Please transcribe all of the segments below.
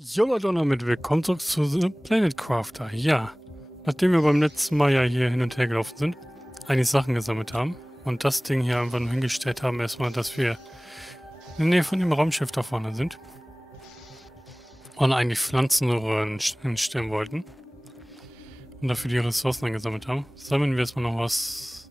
Jo Leute und damit willkommen zurück zu The Planet Crafter. Ja, nachdem wir beim letzten Mal ja hier hin und her gelaufen sind, eigentlich Sachen gesammelt haben und das Ding hier einfach nur hingestellt haben, erstmal, dass wir in der Nähe von dem Raumschiff da vorne sind und eigentlich Pflanzenröhren hinstellen wollten und dafür die Ressourcen eingesammelt haben, sammeln wir erstmal noch was,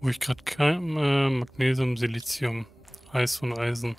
wo ich gerade kein äh, Magnesium, Silizium, Eis und Eisen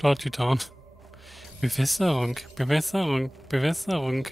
Klar, Titan. Bewässerung, Bewässerung, Bewässerung.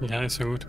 Ja, ist ja gut.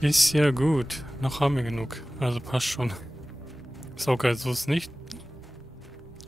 Ist ja gut. Noch haben wir genug. Also passt schon. Ist auch geil, so ist nicht.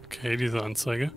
Okay, diese Anzeige.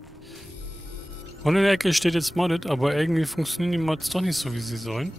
Und in der Ecke steht jetzt Modded, aber irgendwie funktionieren die Mods doch nicht so, wie sie sollen.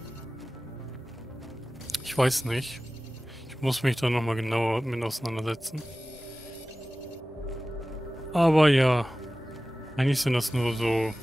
Ich weiß nicht. Ich muss mich da nochmal genauer mit auseinandersetzen. Aber ja, eigentlich sind das nur so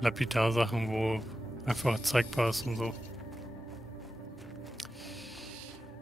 Lapidar-Sachen, wo einfach zeigbar ist und so.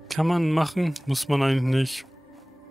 Kann man machen, muss man eigentlich nicht.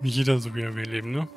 Jeder so wie er will leben, ne?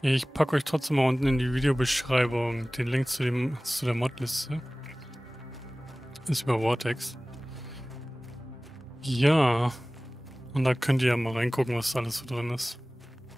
Ich packe euch trotzdem mal unten in die Videobeschreibung den Link zu, dem, zu der Modliste. Ist über Vortex. Ja. Und da könnt ihr ja mal reingucken, was da alles so drin ist.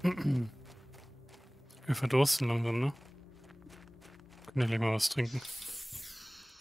Wir verdursten langsam, ne? Können ja gleich mal was trinken.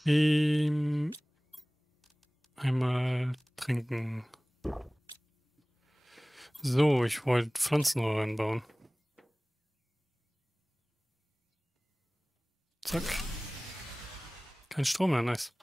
Ähm, einmal trinken. So, ich wollte Pflanzenrohr reinbauen. Zack. Kein Strom mehr, nice.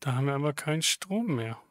Da haben wir aber keinen Strom mehr.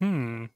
Hm.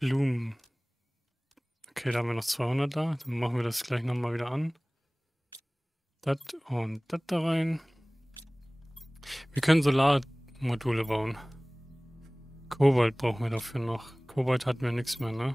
Blumen. Okay, da haben wir noch 200 da. Dann machen wir das gleich nochmal wieder an. Das und das da rein. Wir können Solarmodule bauen. Kobalt brauchen wir dafür noch. Kobalt hatten wir nichts mehr, ne?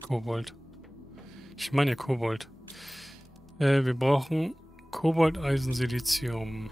Kobalt. Ich meine Kobalt. Äh, wir brauchen Kobalt, Eisen, Silizium.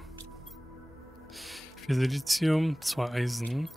Für Silizium, zwei Eisen.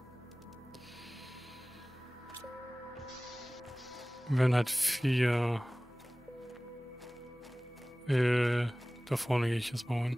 Werden halt vier... Äh, da vorne gehe ich jetzt mal hin.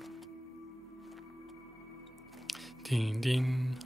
Ding, ding.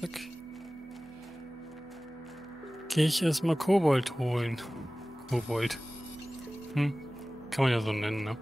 Zack. Gehe ich erstmal Kobold holen. Kobold. Hm. Kann man ja so nennen, ne?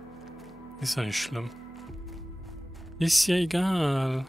Ist ja nicht schlimm. Ist ja egal.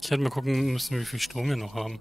Ich hätte mal gucken müssen, wie viel Strom wir noch haben.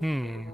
Hm.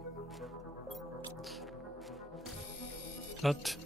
Das.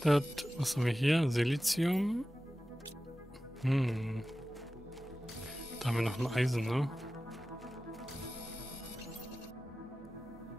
Das. Was haben wir hier? Silizium. Hm. Da haben wir noch ein Eisen, ne?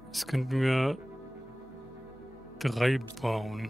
Jetzt könnten wir drei bauen.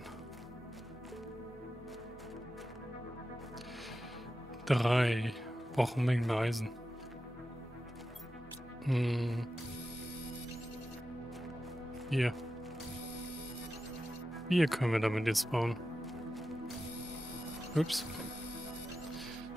Drei. Brauchen wir mehr Eisen. Hm. Hier. Hier können wir damit jetzt bauen. Ups.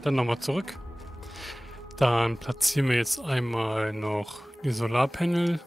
Dann nochmal zurück. Dann platzieren wir jetzt einmal noch die Solarpanel.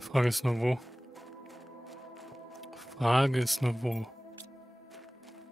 Frage ist nur wo. Frage ist nur wo.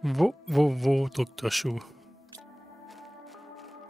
Wo, wo, wo drückt der Schuh?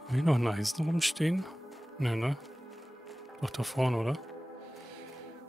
Haben wir noch ein Eisen rumstehen? Ne, ne? Doch da vorne, oder?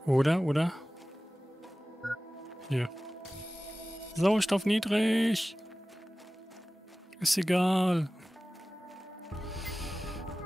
Oder, oder? Hier. Sauerstoff niedrig. Ist egal.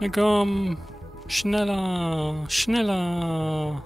Na komm. Schneller. Schneller.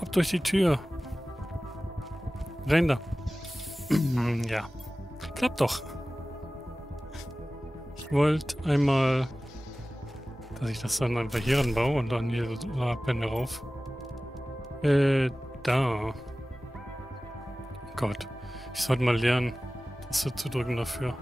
Ab durch die Tür. Da. ja. Klappt doch. Ich wollte einmal dass ich das dann einfach hier baue und dann hier Solarpänne rauf. Äh, da. Gott. Ich sollte mal lernen, das zu drücken dafür.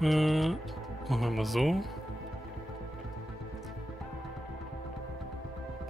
Äh, machen wir mal so.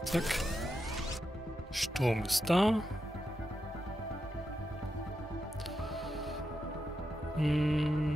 Zack. Strom ist da. Hm.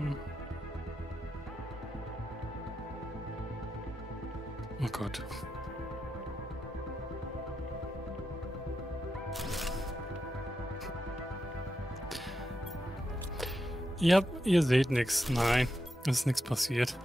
Ja, ihr seht nichts. Nein, es ist nichts passiert.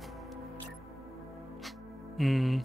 Hm.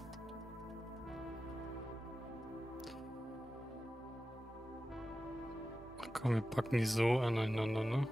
Komm, wir packen die so aneinander, ne?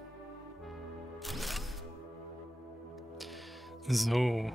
So.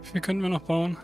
Wie viel können wir noch bauen?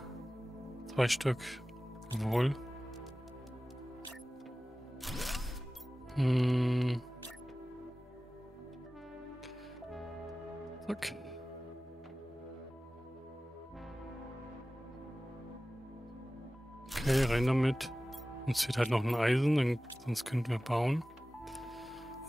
Zwei Stück. Wohl. Hm. Zack. Okay, rein damit. Uns fehlt halt noch ein Eisen, dann, sonst könnten wir bauen.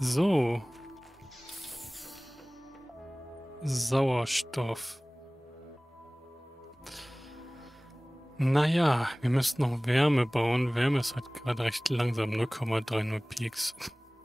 So. Sauerstoff. Naja, wir müssten noch Wärme bauen. Wärme ist halt gerade recht langsam. 0,30 Peaks.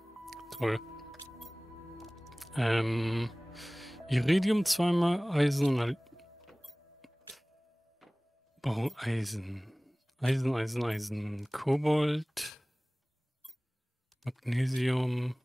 Toll. Ähm, Iridium zweimal, Eisen und... Bau Eisen. Eisen, Eisen, Eisen. Kobold. Magnesium.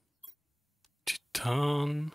Titan.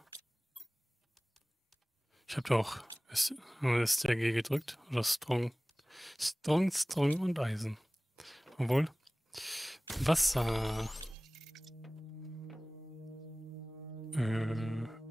Ich habe doch STRG gedrückt. Oder Strong. Strong, Strong und Eisen. Obwohl. Wasser. Äh.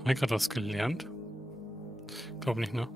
Habe ich gerade was gelernt? Glaub nicht, ne?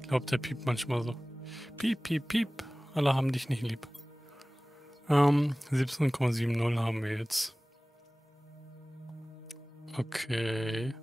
Ich glaube, der piept manchmal so. Piep, piep, piep. Alle haben dich nicht lieb. Ähm, 17,70 haben wir jetzt. Okay.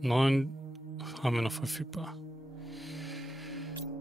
9 haben wir noch verfügbar.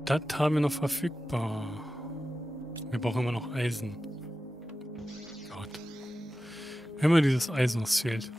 Das haben wir noch verfügbar. Wir brauchen immer noch Eisen. Gott. Immer dieses Eisen, was fehlt.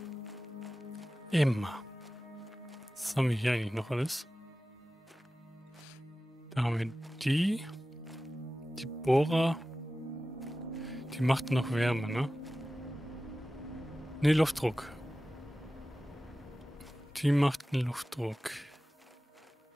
Immer. Was haben wir hier eigentlich noch alles? Da haben wir die. Die Bohrer. Die macht noch Wärme, ne? Ne, Luftdruck. Die macht einen Luftdruck.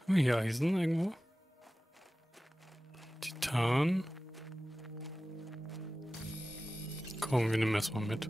Haben wir hier Eisen irgendwo? Titan. Komm, wir nehmen erstmal mit.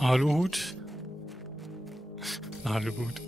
Aluhut. Aluhut.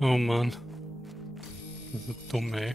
Oh Mann. Das ist dumm, ey.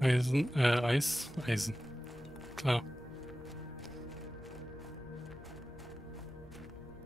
Eisen, äh, Eis, Eisen. Klar.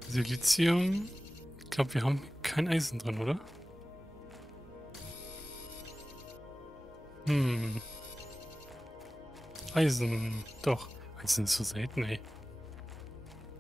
Silizium. Ich glaube, wir haben kein Eisen drin, oder? Hm. Eisen. Doch. Eisen ist so selten, ey.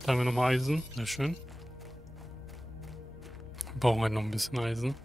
Da haben wir nochmal Eisen. Sehr schön. Wir brauchen halt noch ein bisschen Eisen.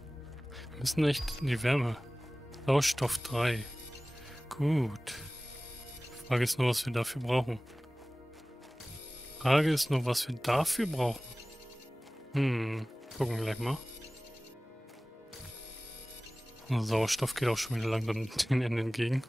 Wir müssen echt in die Wärme. Sauerstoff 3. Gut. Frage ist nur, was wir dafür brauchen. Frage ist nur, was wir dafür brauchen. Hm, gucken wir gleich mal. Sauerstoff geht auch schon wieder langsam den Ende entgegen.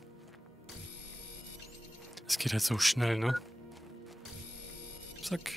Es geht halt so schnell, ne? Zack.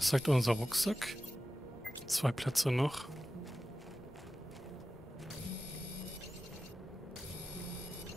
Was sagt unser Rucksack? Zwei Plätze noch.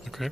Okay.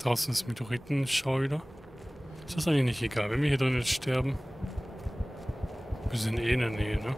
Draußen ist Meteoritenschau wieder. Ist das eigentlich nicht egal, wenn wir hier drin jetzt sterben? Wir sind eh in der Nähe, ne?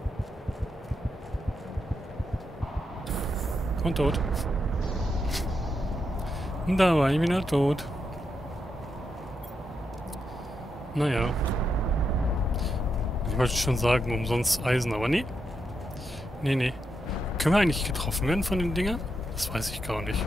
Und tot. Und da war ich wieder tot. Naja. Wollte schon sagen, umsonst Eisen, aber nee. Nee, nee. Können wir eigentlich getroffen werden von den Dingern? Das weiß ich gar nicht.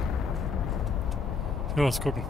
Ich will was gucken.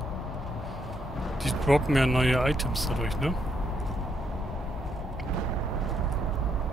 Die droppen ja neue Items dadurch, ne?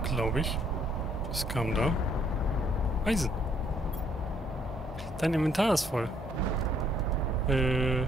Glaube ich. Was kam da? Eisen. Dein Inventar ist voll. Äh.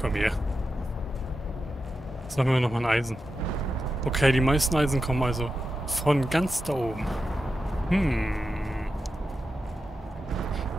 Komm her. Sammeln wir nochmal ein Eisen. Okay, die meisten Eisen kommen also von ganz da oben. Hm.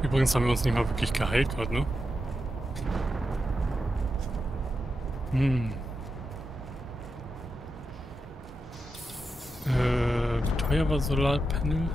Übrigens haben wir uns nicht mal wirklich geheilt gerade, ne? Hm. Äh, wie teuer war Solarpanel?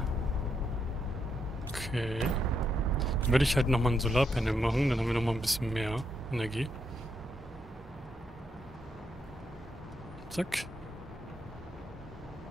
Okay. Dann würde ich halt nochmal ein Solarpanel machen, dann haben wir nochmal ein bisschen mehr Energie. Zack.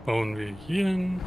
Bauen wir hier hin.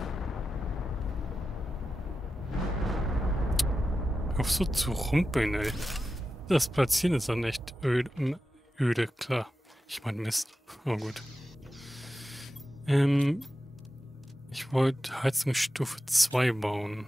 Auf so zu rumpeln, ey. Das Platzieren ist dann echt öde, öde klar. Ich meine Mist. Oh gut. Ähm, ich wollte Heizungsstufe 2 bauen.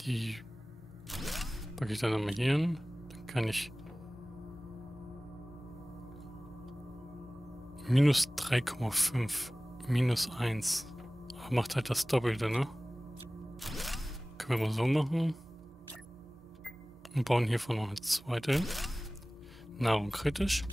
Die packe ich dann nochmal hier hin. Dann kann ich minus 3,5 minus 1. Macht halt das Doppelte, ne? Können wir mal so machen. Und bauen hiervon noch eine zweite. Nahrung kritisch.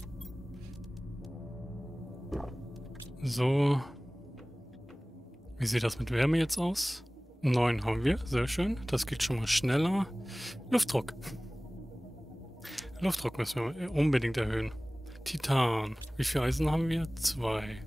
So. Wie sieht das mit Wärme jetzt aus? 9 haben wir, sehr schön. Das geht schon mal schneller. Luftdruck. Luftdruck müssen wir unbedingt erhöhen. Titan. Wie viel Eisen haben wir? Zwei.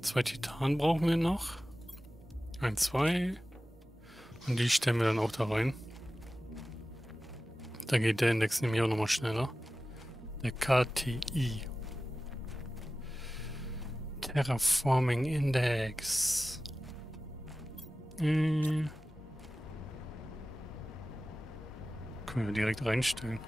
Zwei Titan brauchen wir noch. Ein, zwei. Und die stellen wir dann auch da rein. Da geht der Index nämlich auch nochmal schneller. Der KTI. Terraforming Index. Hm. Können wir direkt reinstellen.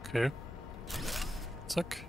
Okay. Zack. Zack.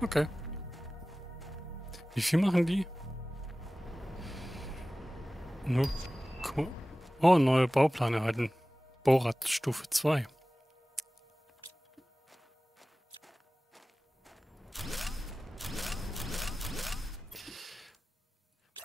Okay. Wie viel machen die? Oh, neue Bauplan erhalten. Bohrrad Stufe 2.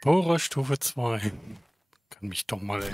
Bohrer Stufe 2. Kann mich doch mal, ey.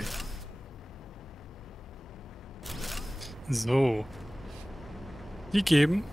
So. Die geben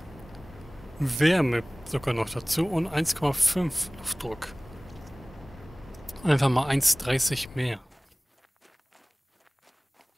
Wärme sogar noch dazu und 1,5 Luftdruck. Einfach mal 1,30 mehr.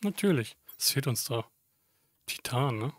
Natürlich. Es fehlt uns da. Titan, ne?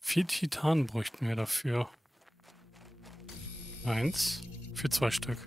Vier Titan bräuchten wir dafür. Eins. Für zwei Stück.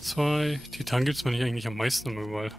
Zwei. Titan gibt es mir nicht eigentlich am meisten überall.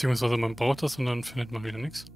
Beziehungsweise man braucht das und dann findet man wieder nichts.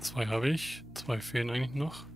Zwei habe ich. Zwei fehlen eigentlich noch.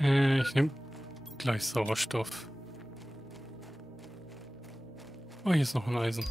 Äh, ich nehme gleich Sauerstoff. Oh, hier ist noch ein Eisen.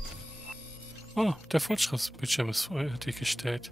Oh, der Fortschrittsbildschirm ist fertiggestellt.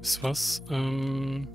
Ist was? Ähm,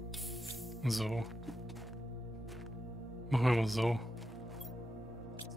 so. Machen wir mal so.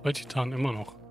Zwei Titan immer noch.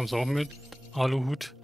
Kommst auch mit. Aluhut.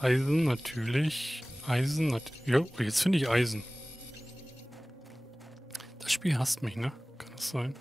Eisen natürlich. Eisen natürlich. Ja, jetzt finde ich Eisen. Das Spiel hasst mich, ne? Kann das sein?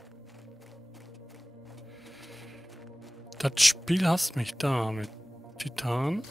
Das Spiel hasst mich da mit Titan.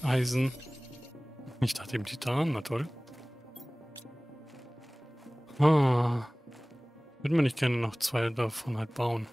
Eisen. Ich dachte eben Titan, na toll. Ah. Würde man nicht gerne noch zwei davon halt bauen.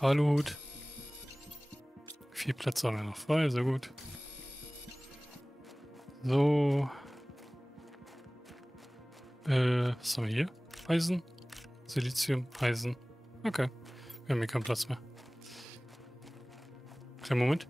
Aluhut. Vier Plätze haben wir noch frei, sehr gut. So. Äh, was haben wir hier? Eisen, Silizium, Eisen. Okay. Wir haben hier keinen Platz mehr. Kleinen Moment.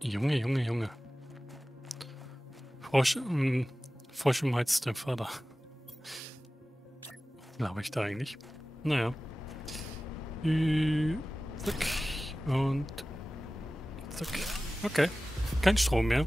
Junge, Junge, Junge. Frosch, ähm, Frosch im Heiz dein Vater. Glaube ich da eigentlich? Naja. Äh, zack. Und zack. Okay. Kein Strom mehr.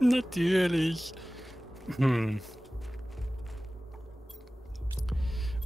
Natürlich. Hm.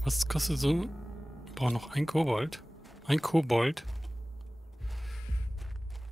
Was kostet so? Ich brauche noch ein Kobold. Ein Kobold.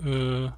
Äh.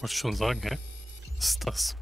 Wollte schon sagen, hä? Was ist das?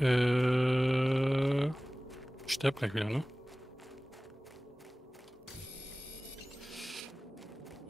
Äh. Ich sterb gleich wieder, ne?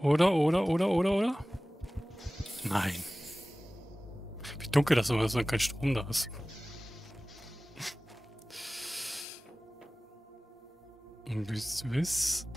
Oder, oder, oder, oder, oder? Nein. Wie dunkel das immer ist, wenn kein Strom da ist. Und wie es ist.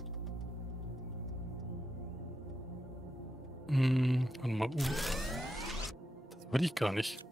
Hm, warte mal. Uh. Das wollte ich gar nicht.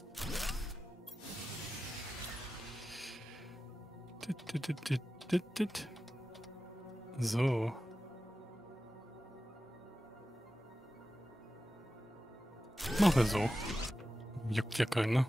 So. Machen wir so. Juckt ja keiner.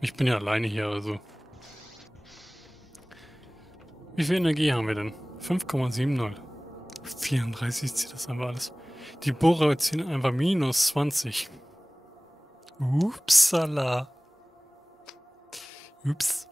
Ich bin ja alleine hier, also. Wie viel Energie haben wir denn? 5,70. 34 zieht das einfach alles. Die Bohrer ziehen einfach minus 20. Upsala. Ups.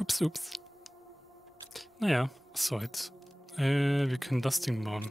Ups, ups. Naja, was soll's. Äh, wir können das Ding bauen.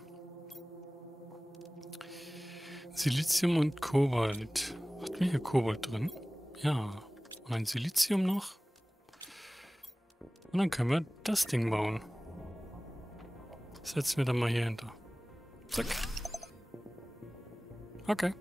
Silizium und Kobalt. Hat wir hier Kobalt drin? Ja. Und ein Silizium noch. Und dann können wir das Ding bauen. Setzen wir dann mal hier hinter. Zack. Okay.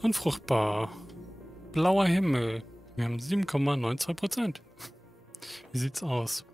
Unfruchtbar. Blauer Himmel. Wir haben 7,92%. Wie sieht's aus?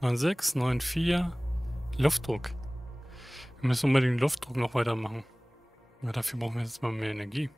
96, 94. Luftdruck. Wir müssen unbedingt den Luftdruck noch weitermachen. Ja, dafür brauchen wir jetzt mal mehr Energie.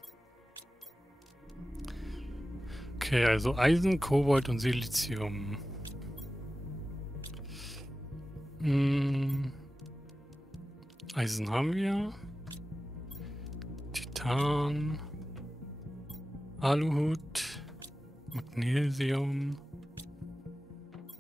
Okay, also Eisen, Kobold und Silizium. Hm. Eisen haben wir. Titan. Aluhut. Magnesium.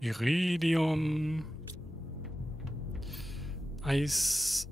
Iridium. Eis.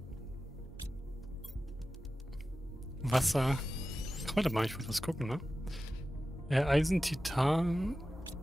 Wasser. Warte mal, ich will das gucken, ne? Äh, Eisen, Titan.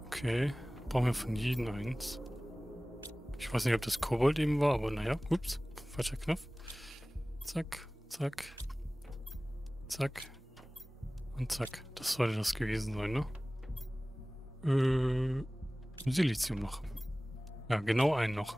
Okay. Brauchen wir von jedem eins. Ich weiß nicht, ob das Kobold eben war, aber naja. Ups. Falscher Knopf. Zack, zack. Zack. Und zack. Das sollte das gewesen sein, ne? Äh. Silizium noch. Ja, genau einen noch.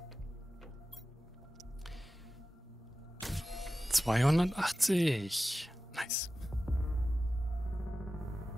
280. Nice.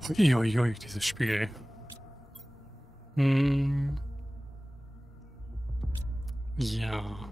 Uiuiui, dieses Spiel. Hm. Ja.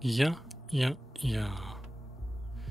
Ja, ja, ja.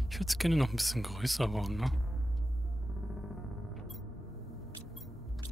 Ich würde es gerne noch ein bisschen größer bauen, ne?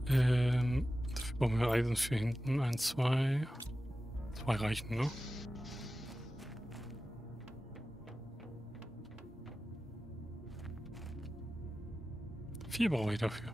Ähm, brauchen wir Eisen für hinten. Eins, zwei. Zwei reichen, ne? Vier brauche ich dafür.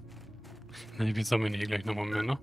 Ne, wir sammeln eh gleich nochmal mehr, ne?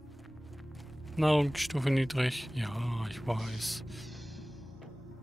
Nahrungsstufe niedrig. Ja, ich weiß.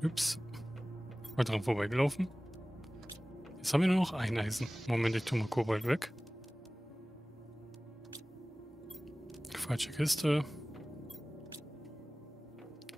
Ups. Mal dran vorbeigelaufen. Jetzt haben wir nur noch ein Eisen. Moment, ich tue mal Kobalt weg. Falsche Kiste.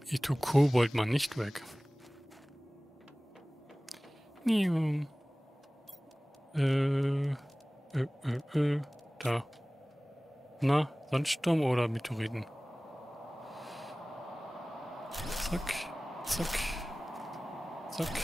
Ich tue Kobold mal nicht weg. Äh, äh, äh, äh, da. Na, Sandsturm oder Meteoriten? Zack, zack, zack,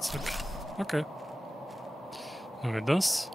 zack. Okay. Machen wir das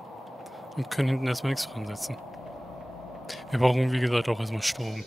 und können hinten erstmal nichts dran setzen. Wir brauchen, wie gesagt, auch erstmal Strom.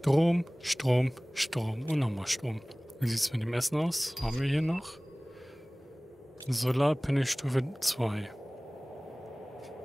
Strom, Strom, Strom und nochmal Strom. Wie sieht es mit dem Essen aus? Haben wir hier noch? Solarpanel Stufe 2.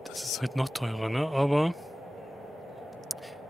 Das ist halt noch teurer, ne? Aber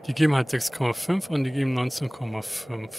die geben halt 6,5 und die geben 19,5.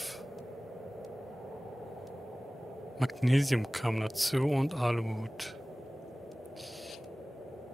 Magnesium kam dazu und Aluhut.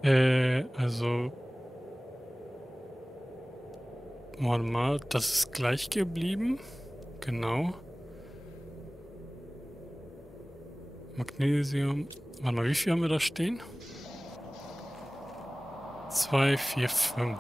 Äh, also... Warte mal, das ist gleich geblieben. Genau. Magnesium. Warte mal, wie viel haben wir da stehen? 2, 4, 5.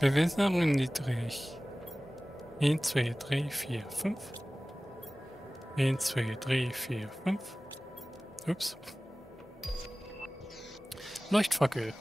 Bewässerung niedrig. 1, 2, 3, 4, 5. 1, 2, 3, 4, 5. Ups. Leuchtfackel.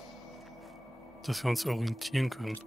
Dass wir uns orientieren können.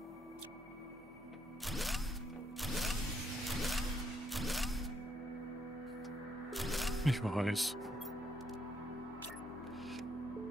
Ich weiß.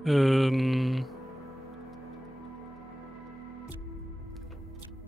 Ähm...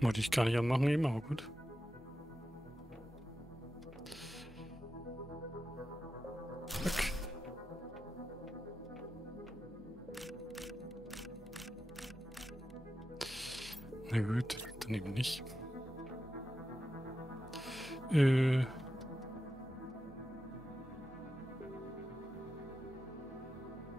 Wollte ich gar nicht anmachen eben, aber gut.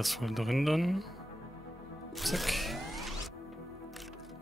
Das voll drin dann. Zack.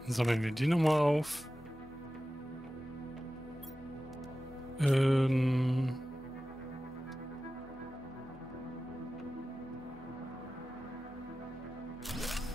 Dann sammeln wir die nochmal auf. Ähm...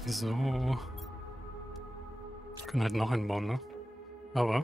So. Wir können halt noch einen bauen, ne? Aber.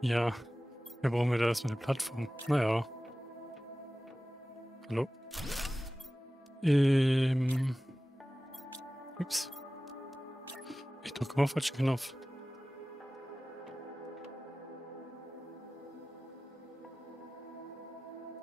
Ja. Wir brauchen wieder erstmal eine Plattform. Naja. Hallo? Ähm. Ups. Ich drücke mal falschen Knopf.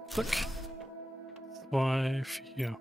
Zack. Zwei, vier.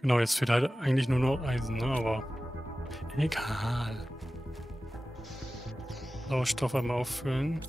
Genau, jetzt fehlt halt eigentlich nur noch Eisen, ne? Aber egal. Sauerstoff einmal auffüllen.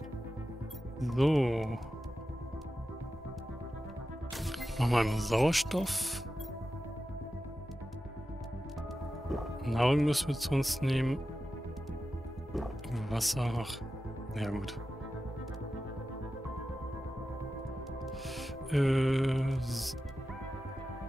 So. Einmal Sauerstoff. Nahrung müssen wir zu uns nehmen. Wasser, ach, ja gut. Äh,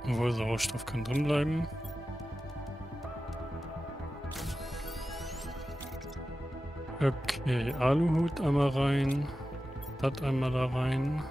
obwohl Sauerstoff kann drin bleiben. Okay, Aluhut einmal rein. Das einmal da rein.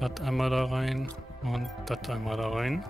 Das einmal da rein. Und das einmal da rein.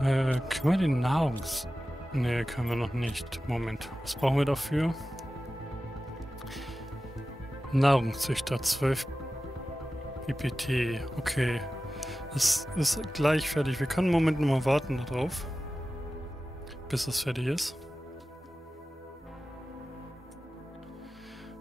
Äh, können wir den Nahrungs... Ne, können wir noch nicht. Moment, was brauchen wir dafür? Nahrungszüchter 12 PPT. Okay. Das ist gleich fertig. Wir können einen Moment mal warten darauf. Bis das fertig ist.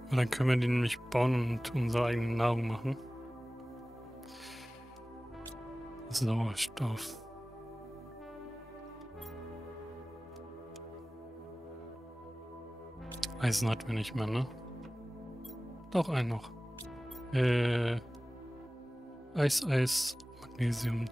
Und dann können wir die nämlich bauen und unsere eigene Nahrung machen. Sauerstoff. Eisen hatten wir nicht mehr, ne? Doch, einen noch. Äh, Eis, Eis, Magnesium,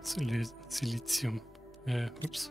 Silizium. Äh, ups.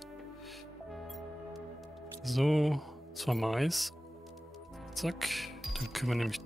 So, zweimal Eis. Zack. Dann können wir nämlich...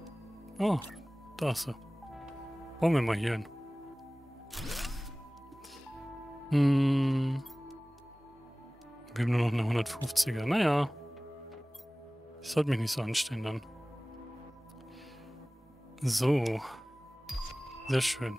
Oh, da ist er. Bauen wir mal hier hin. Hm. Wir haben nur noch eine 150er. Naja. Ich sollte mich nicht so anstellen dann. So. Sehr schön.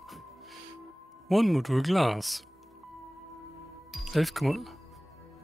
One-Modul Glas. 11,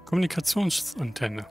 Kommunikationsantenne.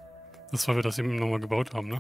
Das war wir das eben nochmal gebaut haben, ne?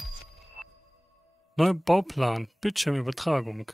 Neuer Bauplan. Bildschirmübertragung.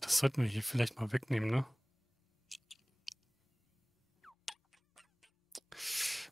Das sollten wir hier vielleicht mal wegnehmen, ne?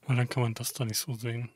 Weil dann kann man das da nicht so sehen.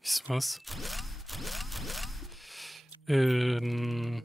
Ist was? Ähm,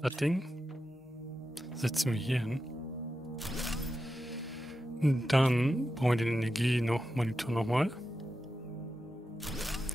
das Ding setzen wir hier hin. Dann brauchen wir den Energiemonitor nochmal.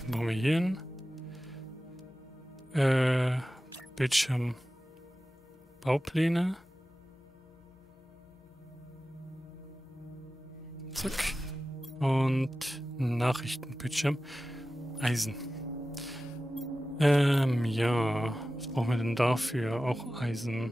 Den brauchen wir hier hin. Äh, Bildschirm Baupläne. Zack. Und Nachrichtenbildschirm. Eisen. Ähm, ja. Was brauchen wir denn dafür? Auch Eisen.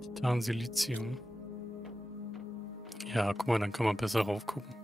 Titan, Silizium. Ja, guck mal, dann kann man besser raufgucken.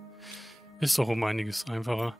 Ist doch um einiges einfacher.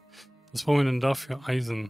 Was brauchen wir denn dafür? Eisen,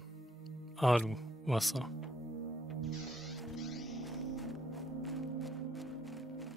Alu, Wasser.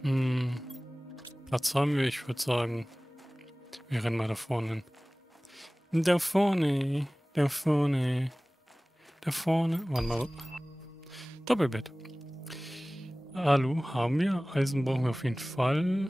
Hm, Platz haben wir, ich würde sagen, wir rennen mal da vorne hin. Da vorne, da vorne, da vorne. Warte mal. Doppelbett. Alu haben wir, Eisen brauchen wir auf jeden Fall.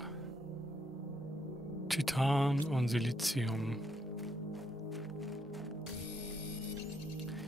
Titan und Silizium.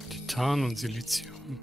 Titan und Silizium.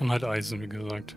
Und halt Eisen, wie gesagt.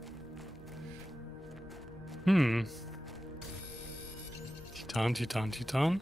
Hm. Titan, Titan, Titan.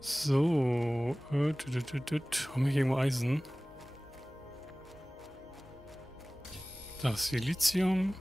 So. Äh. Haben wir hier irgendwo Eisen? Das Silizium,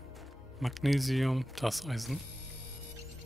Magnesium, das Eisen.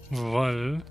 Weil...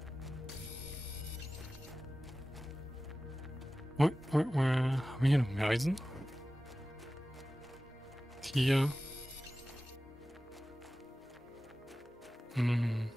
Haben wir hier noch mehr Eisen? Hier. Hm.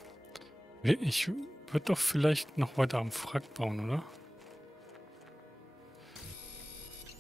Ich würde doch vielleicht noch weiter am Frack bauen, oder?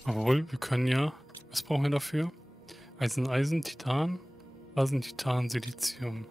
Obwohl, wir können ja... Was brauchen wir dafür? Eisen, Eisen, Titan. Eisen, Titan, Silizium.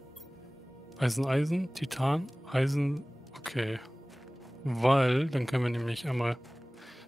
Eisen, Eisen, Titan, Eisen... Okay. Weil, dann können wir nämlich einmal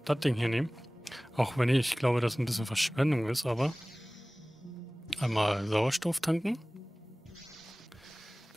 das Ding hier nehmen. Auch wenn ich glaube, dass ein bisschen Verschwendung ist, aber... Einmal Sauerstoff tanken.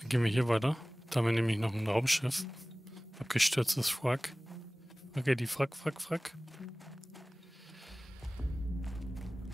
Dann gehen wir hier weiter. Da haben wir nämlich noch ein Raumschiff. Abgestürztes Frack. Okay, die Frack, Frack, Frack.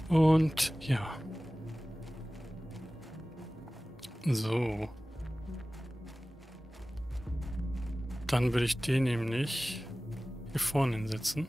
Und ja. So. Dann würde ich den nämlich hier vorne hinsetzen.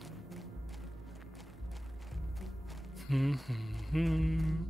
Hm, hm, hm.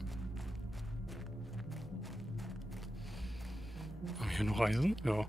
Haben wir hier noch Eisen? Ja.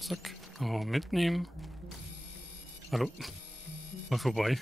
Zack. Aber mitnehmen. Hallo. Mal vorbei.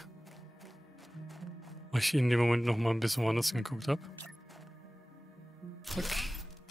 Weil ich in dem Moment noch mal ein bisschen woanders geguckt habe.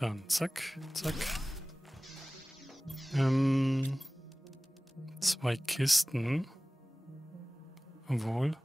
Zack. Dann zack, zack. Ähm, zwei Kisten. Obwohl.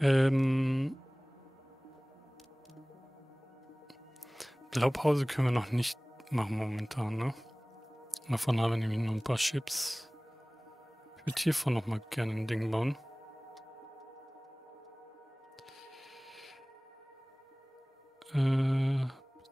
Ähm, Blaupause können wir noch nicht machen momentan, ne? Davon haben wir nämlich noch ein paar Chips. Ich würde hiervon noch mal gerne ein Ding bauen. Äh,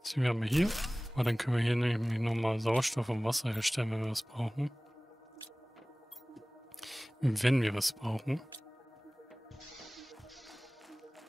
ziehen wir mal hier. Aber dann können wir hier nämlich nochmal Sauerstoff und Wasser herstellen, wenn wir was brauchen. Wenn wir was brauchen.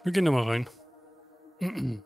Wir gehen da mal rein.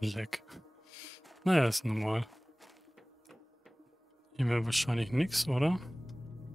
Leck. Naja, ist normal. Hier wäre wahrscheinlich nichts, oder?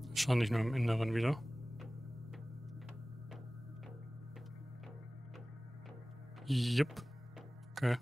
Wahrscheinlich nur im Inneren wieder. Jupp. Okay.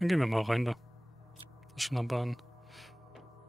Dann gehen wir mal rein da. Taschenlampe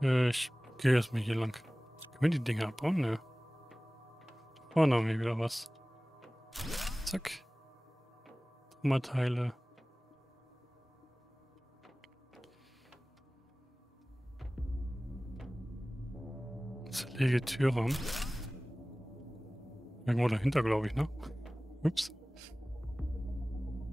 Äh, ich gehe erstmal hier lang. Können wir die Dinger abbauen? Nö. Vorne haben wir wieder was. Zack. Trümmerteile. Zerlege Türrahmen. Irgendwo dahinter, glaube ich, ne? Ups.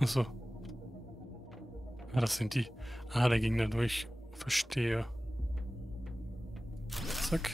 Achso. Ah, das sind die. Ah, der ging da durch. Verstehe. Zack.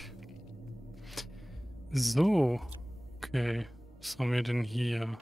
So. Okay. Was haben wir denn hier?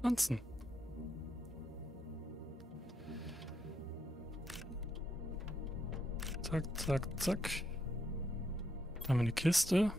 Pflanzen. Zack, zack, zack. Da haben wir eine Kiste.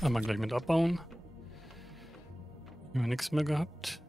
Einmal gleich mit abbauen. Haben wir nichts mehr gehabt.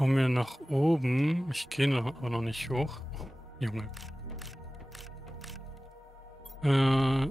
Wir nach oben. Ich gehe noch, aber noch nicht hoch. Oh, Junge. Äh.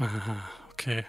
Aha, okay.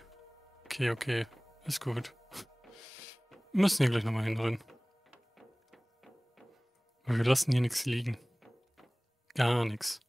Okay, okay. Ist gut. Wir müssen hier gleich nochmal hin drin. Aber wir lassen hier nichts liegen. Gar nichts.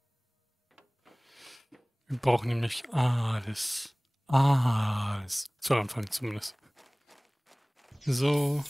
Wir brauchen nämlich alles. Alles. Zu Anfang zumindest. So.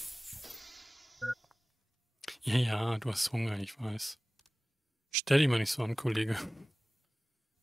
Ja, ja, du hast Hunger, ich weiß. Stell dich mal nicht so an, Kollege.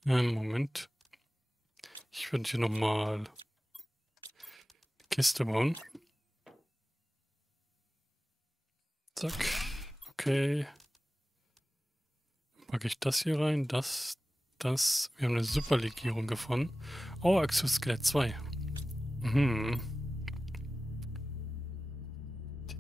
Ähm, Moment. Ich würde hier nochmal eine Kiste bauen. Zack. Okay. Packe ich das hier rein, das, das. Wir haben eine Superlegierung gefunden. Oh, Axoskelett 2. Mhm.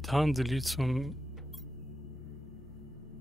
Titan, Silizium,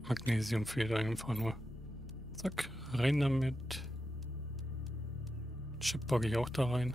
Magnesium fehlt einfach nur. Zack, rein damit. Chip bugge ich auch da rein.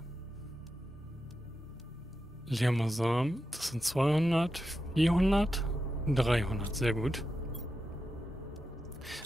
Lehrmasam, das sind 200, 400, 300, sehr gut.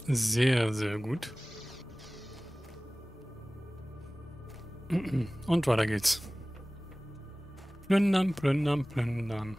Sehr, sehr gut. Und weiter geht's. Plündern, plündern, plündern.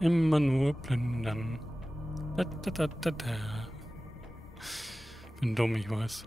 Immer nur plündern. Da, da, da, da, da. Bin dumm, ich weiß.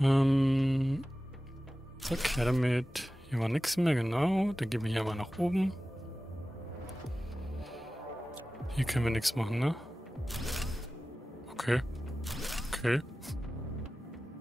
Ähm. Zack, ja damit. Hier war nichts mehr, genau. Dann gehen wir hier mal nach oben. Hier können wir nichts machen, ne? Okay. Okay.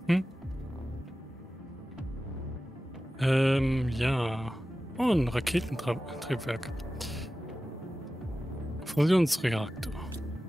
Hm. Ähm, ja. Oh, ein Raketentriebwerk. Fusionsreaktor.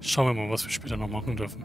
Schauen wir mal, was wir später noch machen dürfen.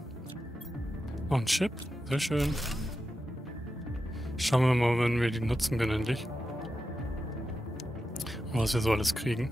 Noch ein Chip. Sehr schön. Schauen wir mal, wenn wir die nutzen können endlich. Was wir so alles kriegen.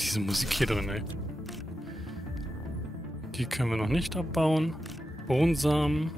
Diese Musik hier drin, ey. Die können wir noch nicht abbauen. Bohnensamen.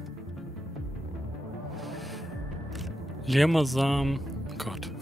Lärmersamen. Oh Gott.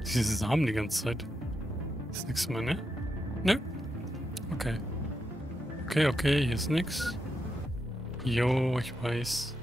Diese Samen die ganze Zeit. Ist nichts mehr? Ne? Okay. Okay, okay, hier ist nichts. Jo, ich weiß.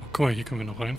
Oh, guck mal, hier können wir noch rein.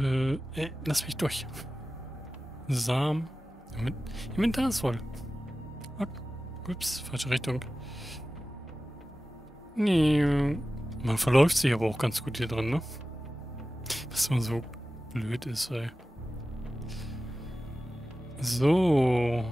Äh, ey, lass mich durch. Samen. Inventar ist voll. Ups, falsche Richtung. Nee. Man verläuft sich aber auch ganz gut hier drin, ne? Was man so blöd ist, ey. So.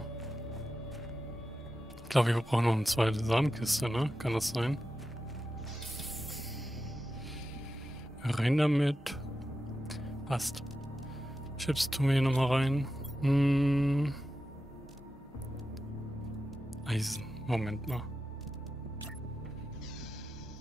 Ich glaube, wir brauchen noch eine zweite Samenkiste, ne? Kann das sein? Rein damit. Passt. Chips tun wir hier nochmal rein. Hm. Eisen. Moment mal.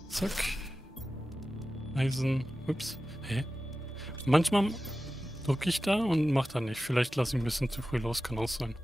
Zack. Eisen. Ups. Hä? Manchmal drücke ich da und macht er nicht. Vielleicht lasse ich ein bisschen zu früh los. Kann auch sein.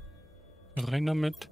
Rein damit.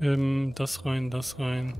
Ähm, das rein, das rein.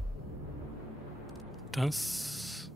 Das.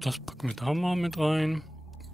Das packen wir da mal mit rein.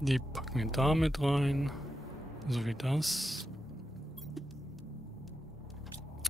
Die packen wir da mit rein. So wie das.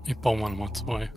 Ich baue mal nochmal zwei.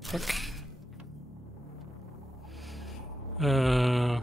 Zack. Äh.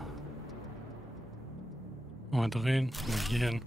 Mal drehen. Mal hier hin.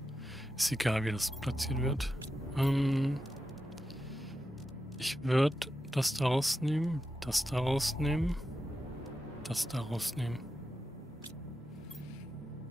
Ist egal, wie das platziert wird. Ähm. Ich würde das da rausnehmen. Das da rausnehmen. Das da rausnehmen.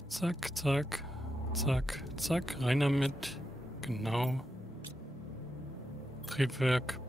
Zack, zack. Zack, zack. Rein damit. Genau. Triebwerk.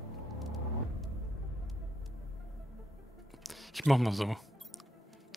Ich mach mal so.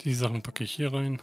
Die Sachen packe ich hier rein.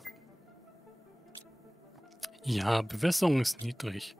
Ja, Bewässerung ist niedrig.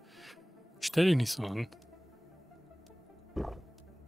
Stell dich nicht so an.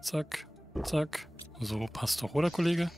Zack, zack. So, passt doch, oder Kollege?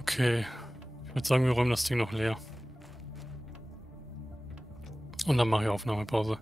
Okay. Ich würde sagen, wir räumen das Ding noch leer. Und dann mache ich Aufnahmepause.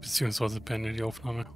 Beziehungsweise beende die Aufnahme.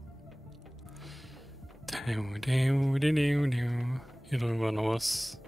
Hier drüber noch was.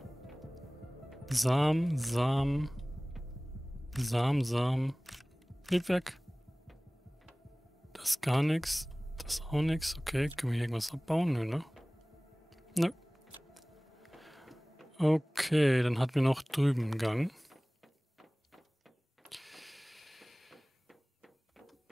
Sam, Sam. Sam, Sam. Triebwerk. Das ist gar nichts. Das ist auch nichts. Okay, können wir hier irgendwas abbauen? Nö, ne? Nö. Okay, dann hatten wir noch drüben einen Gang.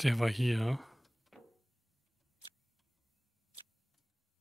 Der war hier.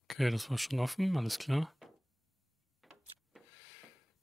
Okay, das war schon offen, alles klar.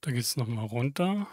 Da geht es nochmal runter.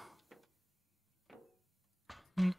Hm.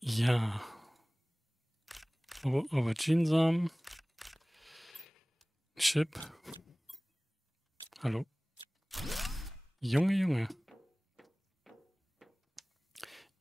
Ja. Auberginensamen. Chip. Hallo. Junge, Junge.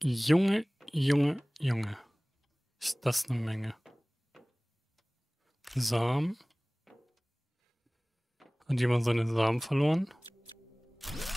Junge, Junge, Junge. Ist das eine Menge. Samen. Hat jemand seine Samen verloren?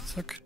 Zack.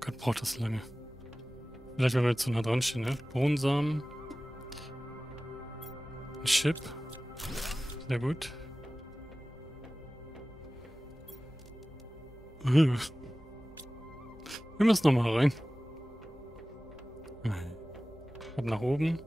Gott, braucht das lange. Vielleicht, wenn wir jetzt so nah dran stehen, ne? Bohnensamen. Ein Chip. Sehr gut. Wir müssen nochmal rein. Ab nach oben.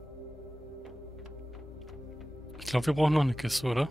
Ich glaube, wir brauchen noch eine Kiste, oder?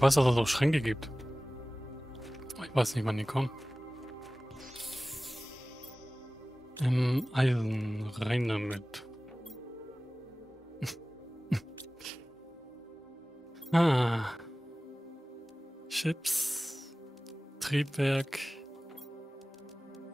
Ich weiß, dass es auch Schränke gibt. Ich weiß nicht, wann die kommen. Ähm, Eisen, rein damit. ah. Chips. Triebwerk.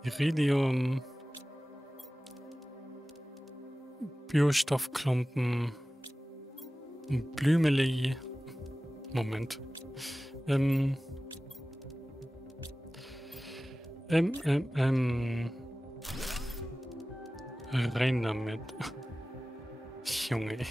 Iridium. Biostoffklumpen. Blümeli. Moment. Ähm. Ähm, ähm, ähm. Rein damit. Junge, ey.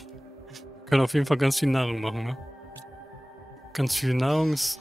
Können auf jeden Fall ganz viel Nahrung machen, ne? Ganz viel Nahrungs...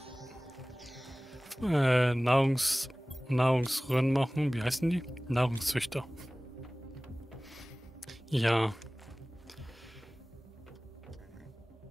Äh, Nahrungs... Nahrungsröhren machen. Wie heißen die? Nahrungszüchter. Ja.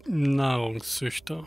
Nahrungszüchter.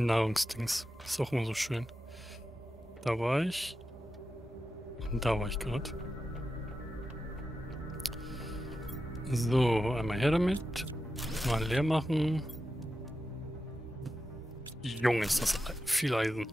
Nahrungsdings. Ist auch immer so schön. Da war ich. Und da war ich gerade. So, einmal her damit. Mal leer machen. Junge, ist das viel Eisen.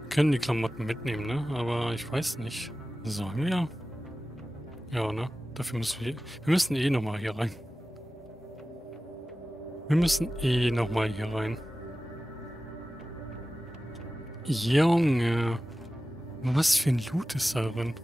Wir können die Klamotten mitnehmen, ne? Aber ich weiß nicht. Sollen wir? Ja, ne? Dafür müssen wir... Wir müssen eh nochmal hier rein. Wir müssen eh nochmal hier rein. Junge. Was für ein Loot ist da drin?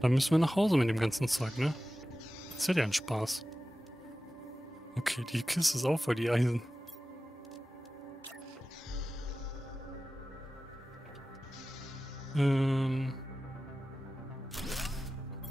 Da müssen wir nach Hause mit dem ganzen Zeug, ne? Das wird ja ein Spaß. Okay, die Kiste ist auch voll die Eisen. Ähm.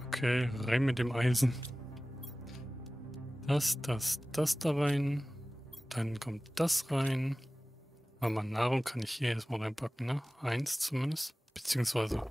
Okay, rein mit dem Eisen. Das, das, das da rein. Dann kommt das rein. Aber Nahrung kann ich hier erstmal reinpacken, ne? Eins zumindest. Beziehungsweise,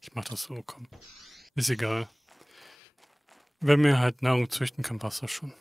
ich mach das so, komm. Ist egal. Wenn mir halt Nahrung züchten kann, passt das schon.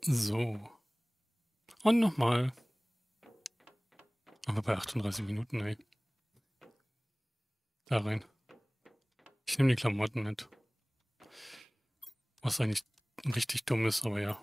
So. Und nochmal. Aber bei 38 Minuten, ey. Da rein. Ich nehme die Klamotten mit. Was eigentlich richtig dumm ist, aber ja.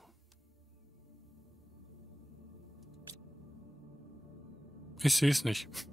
Ich sehe es nicht.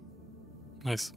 Nice.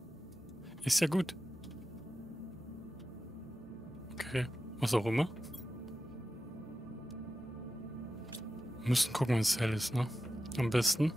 Ist ja gut. Okay, was auch immer. Wir müssen gucken, wenn es hell ist, ne? Am besten.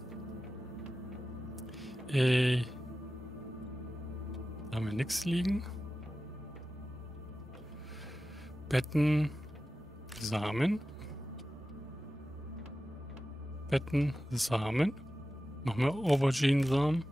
Äh, da haben wir nichts liegen. Betten, Samen. Betten, Samen. Noch mehr Aubergine-Samen.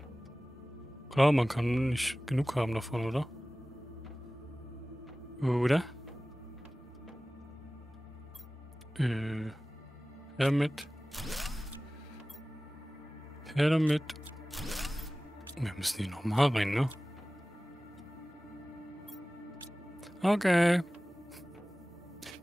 Klar, man kann nicht genug haben davon, oder? Oder? Äh, her mit. Her damit. Wir müssen hier nochmal rein, ne? Okay.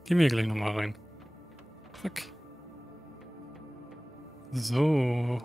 Gehen wir gleich nochmal rein. Fuck. So.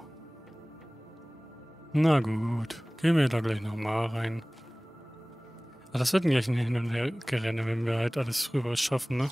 Na gut. Gehen wir da gleich nochmal rein. Aber das wird gleich ein Hin- und Hergerenne, wenn wir halt alles rüber schaffen, ne?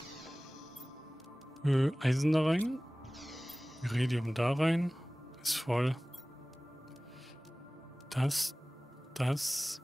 Äh, Eisen da rein. Iridium da rein. Ist voll. Das. Das.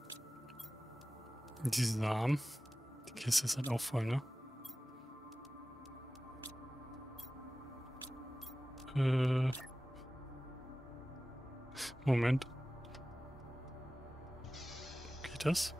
Die Samen. Die Kiste ist halt auch voll, ne? Äh. Moment. Geht das?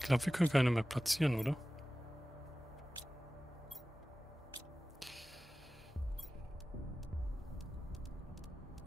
Ich glaube, wir können keine mehr platzieren, oder?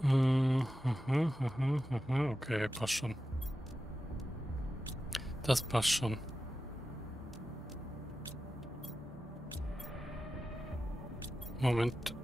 Äh, okay, passt schon. Das passt schon. Moment.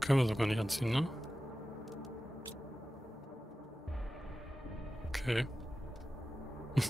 Können wir sogar nicht anziehen, ne? Okay.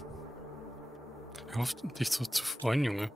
Hör auf, dich so zu freuen, Junge.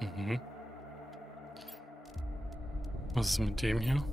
Mhm. Was ist mit dem hier?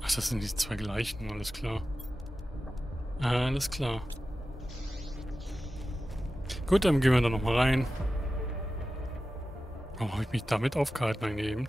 Ach, das sind die zwei gleichen, alles klar. Alles klar. Gut, dann gehen wir da nochmal rein. Warum habe ich mich damit aufgehalten eigentlich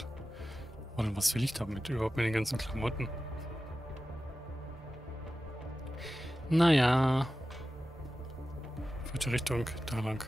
Warte, was will ich damit überhaupt mit den ganzen Klamotten? Naja. Falsche Richtung, da lang.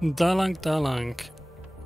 Da lang, da lang.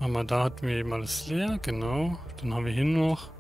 Aber da hatten wir eben alles leer, genau. Dann haben wir hier noch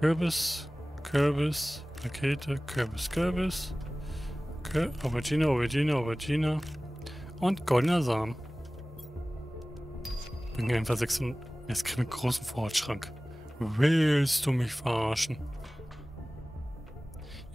Kürbis, Kürbis, Rakete, Kürbis, Kürbis, Kür Aubergine, Aubergine, Aubergine und goldener Samen. Bringen einfach 600. Jetzt kriegen wir einen großen Vorratsschrank. Willst du mich verarschen?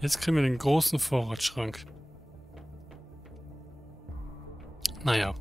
Jetzt kriegen wir den großen Vorratsschrank. Naja,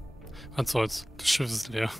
was soll's. Das Schiff ist leer.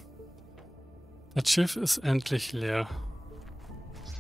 Das Schiff ist endlich leer.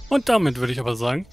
Und damit würde ich aber sagen,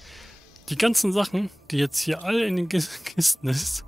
die ganzen Sachen, die jetzt hier alle in den Kisten ist,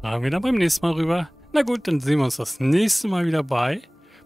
tragen wir dann beim nächsten Mal rüber. Na gut, dann sehen wir uns das nächste Mal wieder bei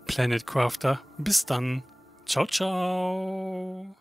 Planet Crafter. Bis dann. Ciao, ciao.